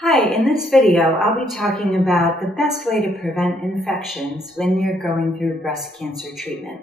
Hi, in this video, I'll be talking about the best way to prevent infections when you're going through breast cancer treatment.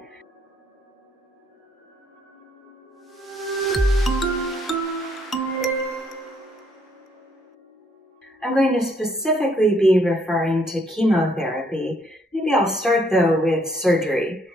I'm going to specifically be referring to chemotherapy. Maybe I'll start though with surgery.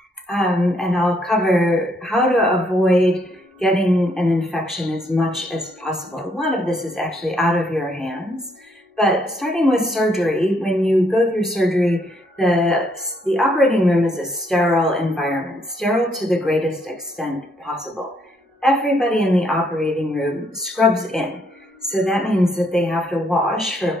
Um, and I'll cover how to avoid getting an infection as much as possible. A lot of this is actually out of your hands. But starting with surgery, when you go through surgery, the, the operating room is a sterile environment, sterile to the greatest extent possible. Everybody in the operating room scrubs in. So that means that they have to wash for a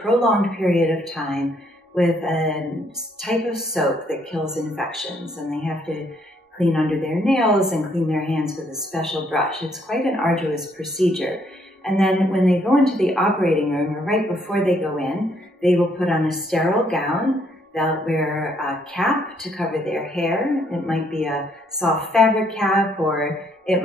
prolonged period of time with a type of soap that kills infections and they have to clean under their nails and clean their hands with a special brush. It's quite an arduous procedure. And then when they go into the operating room or right before they go in, they will put on a sterile gown. They'll wear a cap to cover their hair. It might be a soft fabric cap or it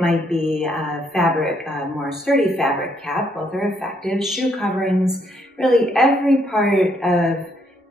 might be a fabric, a more sturdy fabric cap. Both are effective. Shoe coverings, really every part of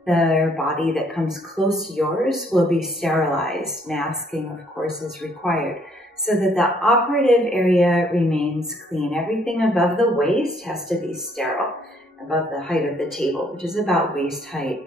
their body that comes close to yours will be sterilized. Masking, of course, is required so that the operative area remains clean. Everything above the waist has to be sterile, above the height of the table, which is about waist height.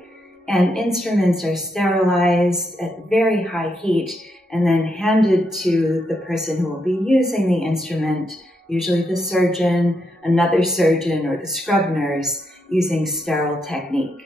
And instruments are sterilized at very high heat and then handed to the person who will be using the instrument, usually the surgeon, another surgeon, or the scrub nurse, using sterile technique.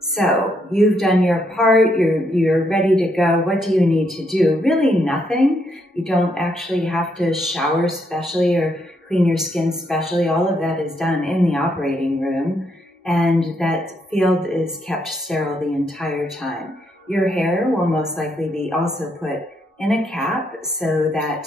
So you've done your part, you're, you're ready to go. What do you need to do? Really nothing. You don't actually have to shower specially or clean your skin specially. All of that is done in the operating room and that field is kept sterile the entire time. Your hair will most likely be also put in a cap so that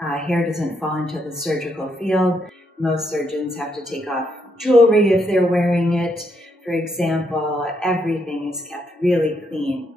uh, hair doesn't fall into the surgical field. Most surgeons have to take off jewelry if they're wearing it. For example, everything is kept really clean.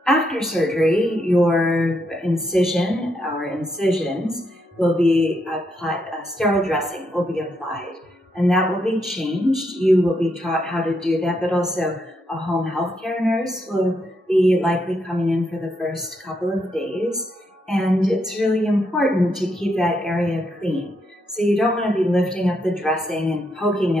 After surgery, your incision or incisions will be applied, a uh, sterile dressing will be applied, and that will be changed. You will be taught how to do that, but also a home health care nurse will be likely coming in for the first couple of days. And it's really important to keep that area clean. So you don't want to be lifting up the dressing and poking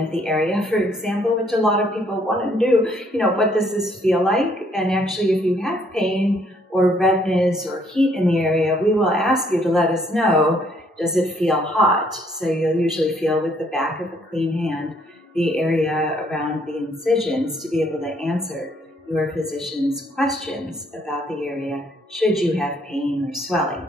at the area, for example, which a lot of people want to do. You know, what does this feel like? And actually, if you have pain or redness or heat in the area, we will ask you to let us know, does it feel hot? So you'll usually feel with the back of a clean hand the area around the incisions to be able to answer your physician's questions about the area should you have pain or swelling.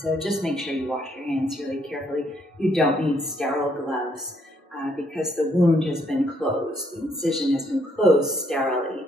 So just make sure you wash your hands really carefully. You don't need sterile gloves uh, because the wound has been closed. The incision has been closed sterilely.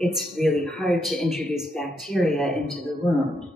It's really hard to introduce bacteria into the wound.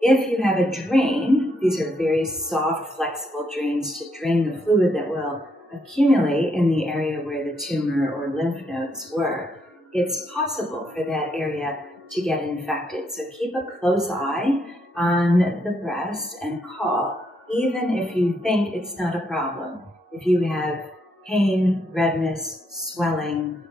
If you have a drain, these are very soft, flexible drains to drain the fluid that will accumulate in the area where the tumor or lymph nodes were. It's possible for that area to get infected. So keep a close eye on the breast and call, even if you think it's not a problem. If you have pain, redness, swelling,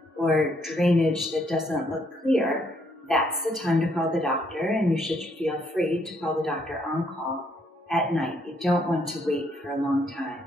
or drainage that doesn't look clear, that's the time to call the doctor, and you should feel free to call the doctor on call at night. You don't want to wait for a long time.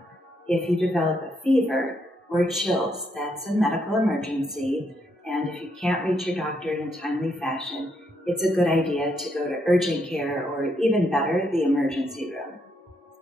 If you develop a fever or chills, that's a medical emergency, and if you can't reach your doctor in a timely fashion, it's a good idea to go to urgent care or even better, the emergency room.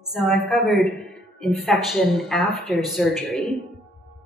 So I've covered infection after surgery.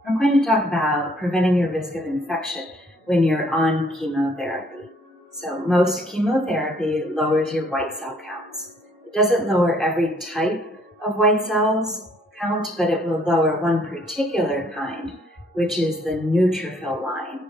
I'm going to talk about preventing your risk of infection when you're on chemotherapy. So most chemotherapy lowers your white cell counts. It doesn't lower every type of white cells count, but it will lower one particular kind, which is the neutrophil line.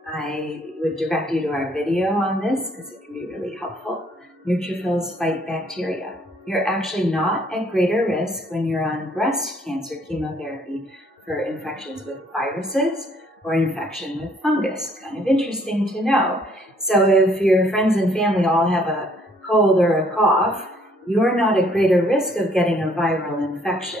I would direct you to our video on this because it can be really helpful. Neutrophils fight bacteria. You're actually not at greater risk when you're on breast cancer chemotherapy for infections with viruses or infection with fungus. Kind of interesting to know. So if your friends and family all have a cold or a cough, you're not at greater risk of getting a viral infection.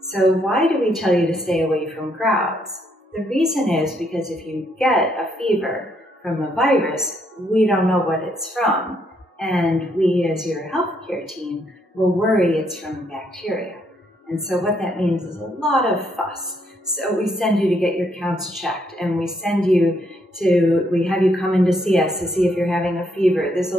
So why do we tell you to stay away from crowds? The reason is because if you get a fever from a virus, we don't know what it's from. And we, as your healthcare team, will worry it's from bacteria. And so what that means is a lot of fuss. So we send you to get your counts checked and we send you to, we have you come in to see us to see if you're having a fever. There's a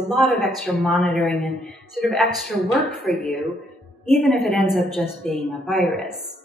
lot of extra monitoring and sort of extra work for you, even if it ends up just being a virus.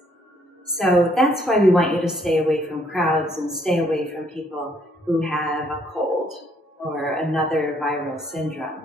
So that's why we want you to stay away from crowds and stay away from people who have a cold or another viral syndrome.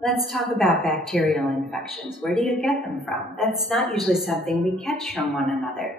Let's talk about bacterial infections. Where do you get them from? That's not usually something we catch from one another.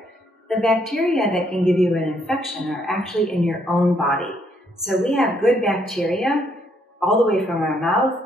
The bacteria that can give you an infection are actually in your own body. So we have good bacteria all the way from our mouth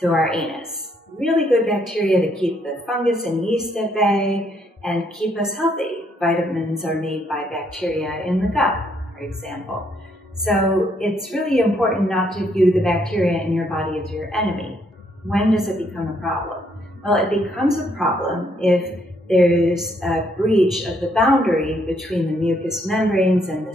to our anus. Really good bacteria to keep the fungus and yeast at bay and keep us healthy. Vitamins are made by bacteria in the gut, for example. So it's really important not to view the bacteria in your body as your enemy. When does it become a problem? Well, it becomes a problem if there's a breach of the boundary between the mucous membranes and the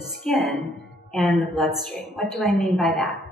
skin and the bloodstream. What do I mean by that?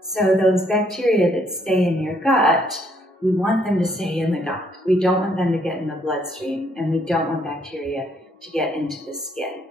So those bacteria that stay in your gut, we want them to stay in the gut. We don't want them to get in the bloodstream, and we don't want bacteria to get into the skin.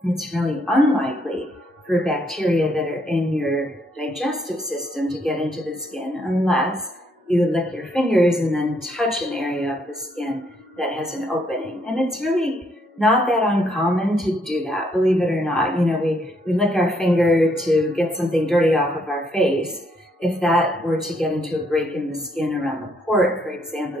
It's really unlikely for bacteria that are in your digestive system to get into the skin unless you lick your fingers and then touch an area of the skin that has an opening. And it's really not that uncommon to do that, believe it or not. You know, we, we lick our finger to get something dirty off of our face. If that were to get into a break in the skin around the port, for example,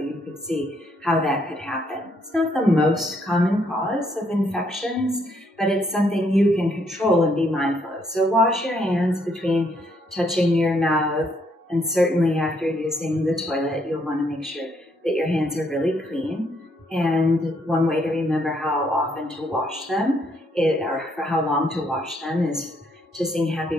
you could see how that could happen. It's not the most common cause of infections, but it's something you can control and be mindful of. So wash your hands between touching your mouth and certainly after using the toilet, you'll want to make sure that your hands are really clean. And one way to remember how often to wash them, it, or for how long to wash them, is to sing happy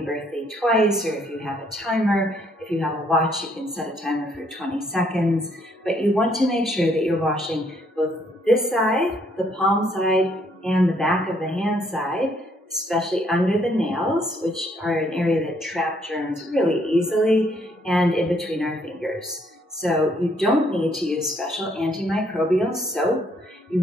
birthday twice, or if you have a timer, if you have a watch, you can set a timer for 20 seconds. But you want to make sure that you're washing both this side, the palm side, and the back of the hand side, especially under the nails, which are an area that trap germs really easily, and in between our fingers. So you don't need to use special antimicrobial soap. You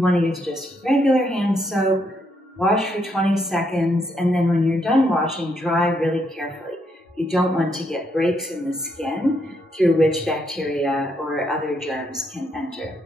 want to use just regular hand soap, wash for 20 seconds, and then when you're done washing, dry really carefully. You don't want to get breaks in the skin through which bacteria or other germs can enter.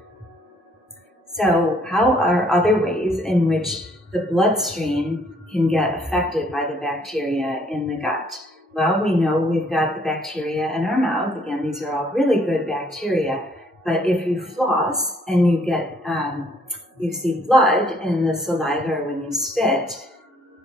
So how are other ways in which the bloodstream can get affected by the bacteria in the gut? Well, we know we've got the bacteria in our mouth. Again, these are all really good bacteria. But if you floss and you get, um, you see blood in the saliva when you spit,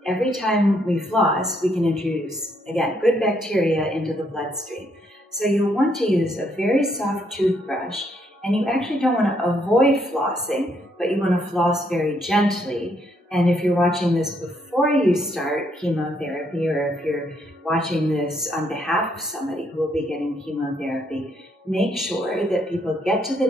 every time we floss, we can introduce, again, good bacteria into the bloodstream. So you'll want to use a very soft toothbrush and you actually don't want to avoid flossing, but you want to floss very gently and if you're watching this before you start chemotherapy, or if you're watching this on behalf of somebody who will be getting chemotherapy, make sure that people get to the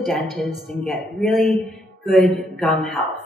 dentist and get really good gum health.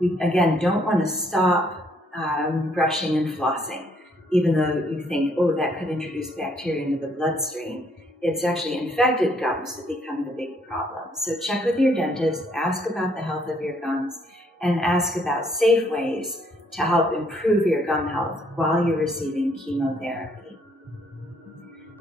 We, again, don't want to stop um, brushing and flossing, even though you think, oh, that could introduce bacteria into the bloodstream. It's actually infected gums that become the big problem. So check with your dentist, ask about the health of your gums, and ask about safe ways to help improve your gum health while you're receiving chemotherapy.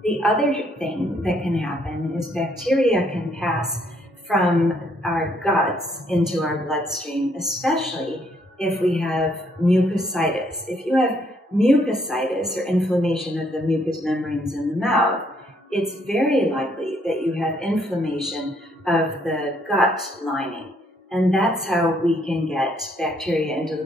The other thing that can happen is bacteria can pass from our guts into our bloodstream, especially if we have mucositis. If you have mucositis or inflammation of the mucous membranes in the mouth, it's very likely that you have inflammation of the gut lining. And that's how we can get bacteria into the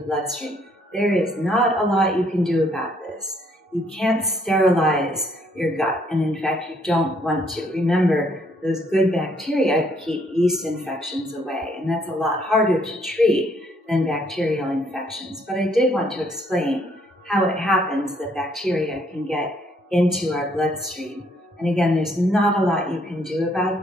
bloodstream. There is not a lot you can do about this. You can't sterilize your gut, and in fact, you don't want to. Remember, those good bacteria keep yeast infections away, and that's a lot harder to treat than bacterial infections. But I did want to explain how it happens that bacteria can get into our bloodstream. And again, there's not a lot you can do about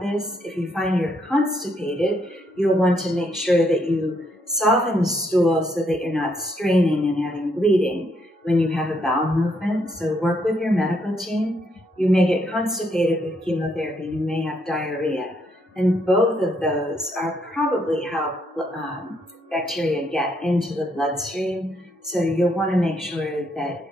this. If you find you're constipated, you'll want to make sure that you soften the stool so that you're not straining and having bleeding when you have a bowel movement. So work with your medical team. You may get constipated with chemotherapy. You may have diarrhea. And both of those are probably how um, bacteria get into the bloodstream. So you'll want to make sure that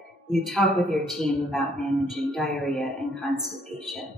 you talk with your team about managing diarrhea and constipation.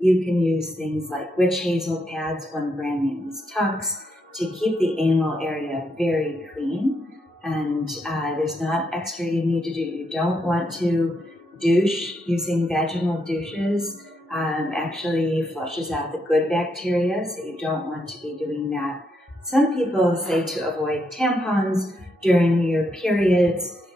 You can use things like witch hazel pads, one brand name is Tucks, to keep the anal area very clean. And uh, there's not extra you need to do. You don't want to douche using vaginal douches. Um, actually flushes out the good bacteria, so you don't want to be doing that. Some people say to avoid tampons during your periods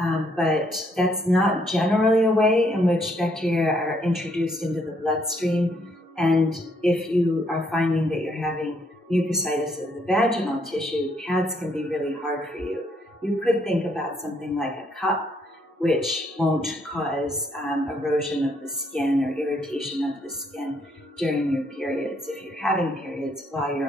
um, but that's not generally a way in which bacteria are introduced into the bloodstream. And if you are finding that you're having mucositis of the vaginal tissue, pads can be really hard for you. You could think about something like a cup, which won't cause um, erosion of the skin or irritation of the skin during your periods if you're having periods while you're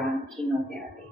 on chemotherapy.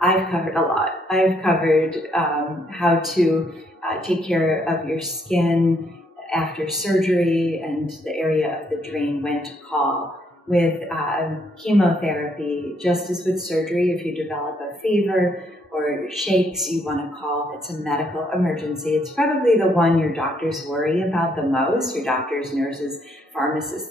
I've covered a lot. I've covered um, how to uh, take care of your skin after surgery and the area of the drain when to call. With uh, chemotherapy, just as with surgery, if you develop a fever or shakes, you want to call it's a medical emergency. It's probably the one your doctors worry about the most. Your doctors, nurses, pharmacists,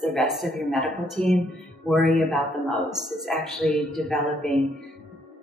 the rest of your medical team worry about the most. It's actually developing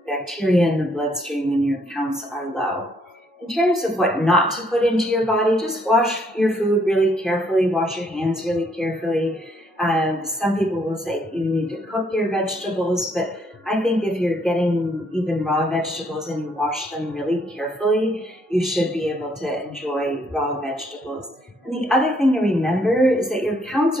bacteria in the bloodstream when your counts are low. In terms of what not to put into your body, just wash your food really carefully, wash your hands really carefully. Um, some people will say you need to cook your vegetables, but I think if you're getting even raw vegetables and you wash them really carefully, you should be able to enjoy raw vegetables. And the other thing to remember is that your counts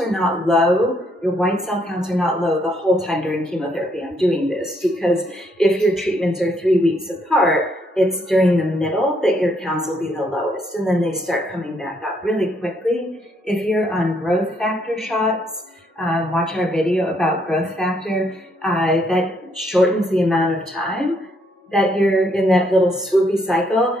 are not low, your white cell counts are not low the whole time during chemotherapy. I'm doing this because if your treatments are three weeks apart, it's during the middle that your counts will be the lowest, and then they start coming back up really quickly. If you're on growth factor shots, uh, watch our video about growth factor. Uh, that shortens the amount of time that you're in that little swoopy cycle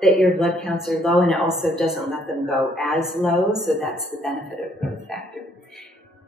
that your blood counts are low and it also doesn't let them go as low. So that's the benefit of growth factor.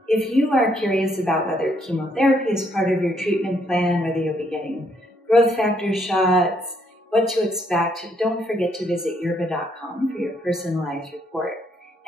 If you are curious about whether chemotherapy is part of your treatment plan, whether you'll be getting growth factor shots, what to expect, don't forget to visit yerbba.com for your personalized report.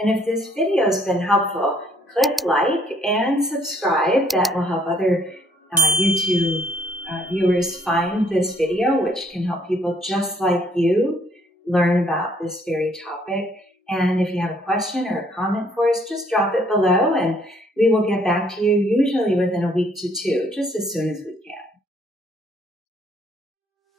And if this video has been helpful, click like and subscribe. That will help other uh, YouTube uh, viewers find this video, which can help people just like you learn about this very topic. And if you have a question or a comment for us, just drop it below and we will get back to you usually within a week to two, just as soon as we